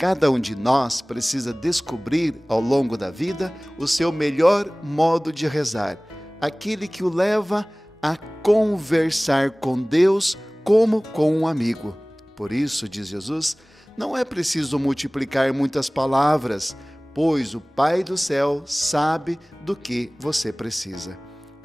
Cada um de nós precisa descobrir ao longo da vida o seu melhor modo de rezar, aquele que o leva a conversar com Deus como com um amigo. Por isso, diz Jesus, não é preciso multiplicar muitas palavras, pois o Pai do céu sabe do que você precisa.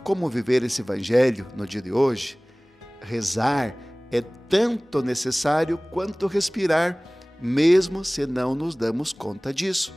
Como viver esse evangelho no dia de hoje? Rezar é tanto necessário quanto respirar mesmo se não nos damos conta disso.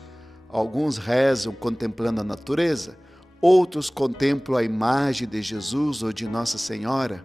Alguns rezam contemplando a natureza, outros contemplam a imagem de Jesus ou de Nossa Senhora.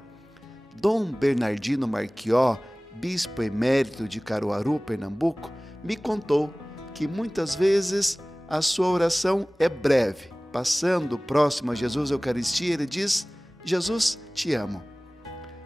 Dom Bernardino Marquió, bispo emérito de Caruaru, Pernambuco, me contou que muitas vezes a sua oração é breve. Passando próximo a Jesus Eucaristia, ele diz: Jesus, te amo.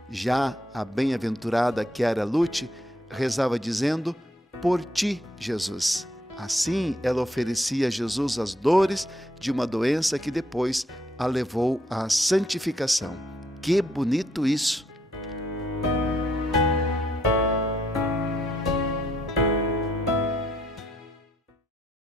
Já a bem-aventurada Chiara Lute rezava dizendo: por ti, Jesus. Assim, ela oferecia a Jesus as dores de uma doença que depois a levou à santificação. Que bonito isso!